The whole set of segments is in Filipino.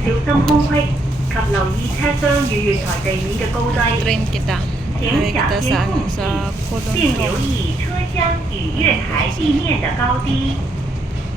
心空隙及留意车厢与月台地面嘅高低。 Train kita. Train 请 kita 小 sa 心 ano, 空隙 sa，并留 Pudong 意车厢与月台地面的高低。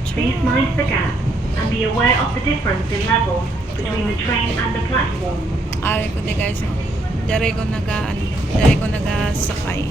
Please mind the gap and be aware of the difference in level between the train and the platform. Ari ko di guys. no. Dari ko naga ano, dari ko naga sakay.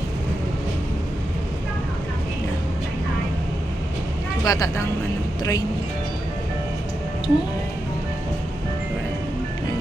Sugata ng ano, train.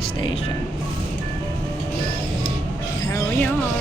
Train station. Here we are.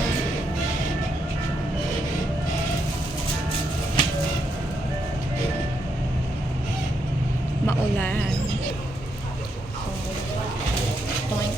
Maulan. Point.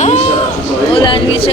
Oh, ulan gitu.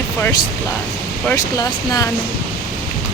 Eh, first class. First class na ano,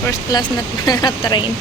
first class na train.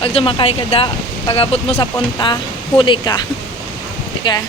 Pag tumakay ka da, pag abot mo sa punta, huli ka. Tika.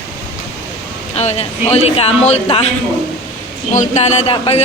Oh, yeah. huli ka, multa. Multa na da pag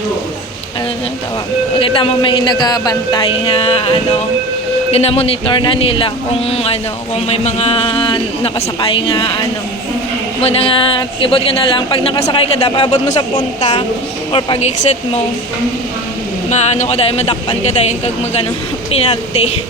doors. Ano na tawag? Kita mo may nagabantay nga ano, monitor na nila kung ano, kung may mga nakasakay nga ano. Mo na nga, keyboard ka na lang. Pag nakasakay ka da, pag abot mo sa punta, or pag exit mo, maano ka dahil madakpan ka dahil kag magano pinati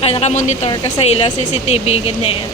ay naka-monitor ka sa ila CCTV ganyan.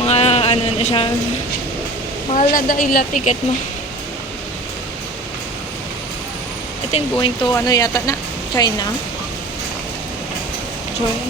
Mga ano na siya. Mahal na dahil ila ticket mo. I think going to ano yata na? China? Sure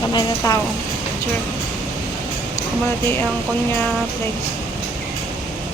kamay na tao. Sure kumalati ang kunya place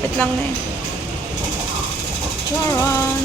wait lang na eh Charon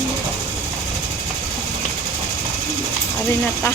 Ari na ta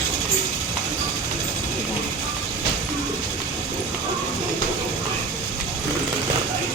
diba?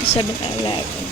7-Eleven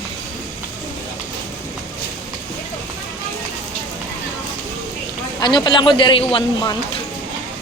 Ano pa lang ko dire one month.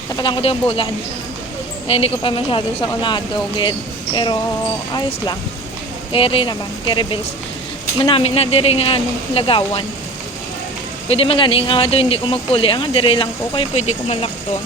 Sa pa lang ko dire bulan. Eh, hindi ko pa masyado sa unado, gid. Pero ayos lang. Carry naman, carry bills. Manami na dire nga ano, lagawan. Pwede man ganing ah, do hindi ko magpuli. Ang dire lang ko kaya pwede ko malakton.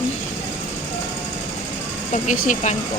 Pag-isipan ko.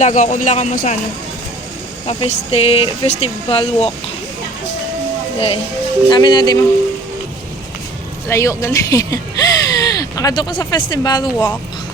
Laga ko lang mo sa ano. Sa festi festival walk. Okay. Namin na di mo. Layo gali. Nakadto ko sa festival walk.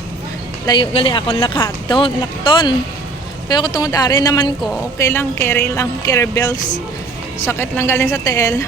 Layo gali ako lakadto, lakton. Pero tungod ari naman ko, okay lang, carry lang, carry bills. Sakit lang galing sa TL.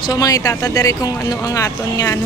So mga itata diri kung ano ang aton nga ano.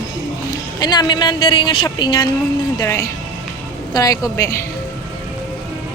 Ay namin man diri nga shoppingan mo na diri. Try ko be.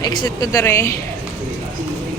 Exit ko diri.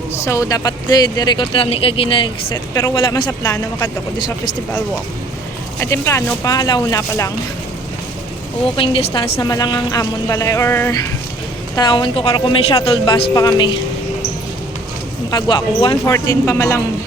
So dapat diri ko tani ka gina-exit pero wala man sa plano makadto ko di sa festival walk. At temprano pa, alauna pa lang. Walking distance naman lang ang amon balay or tawon ko karo may shuttle bus pa kami. Makagwa ko 114 pa malang.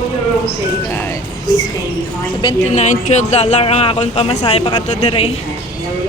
Guys. please stay behind 79 12 dollar ang akon pamasahe pa kato dire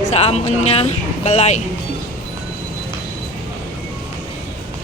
sa amon nga balay.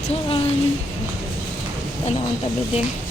Taran. Ano ang tabi din?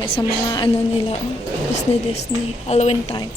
Kami sa mga ano nila, Disney Disney, Halloween time.